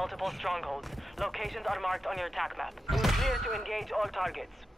multiple strongholds. Locations are marked on your tac map. Are clear to engage all targets.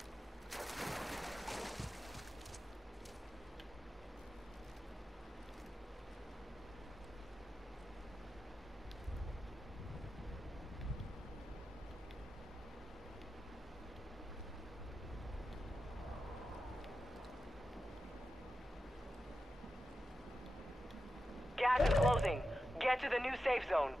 To the new safe zone.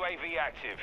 UAV active.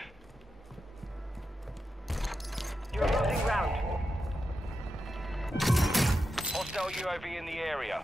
You're losing ground. Hostile UAV in the area.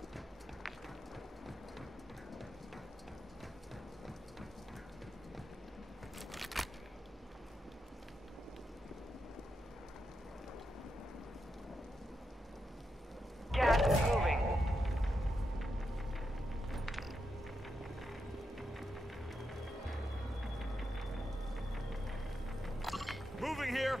Moving here.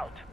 out.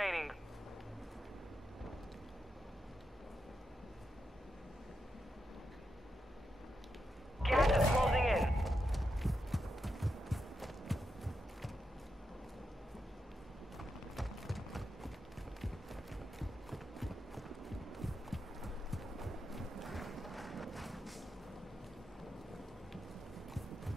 Remaining. Gas is closing in.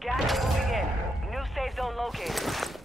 Gas is moving in. New safe zone located.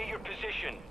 Near your position.